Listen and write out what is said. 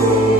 Lord.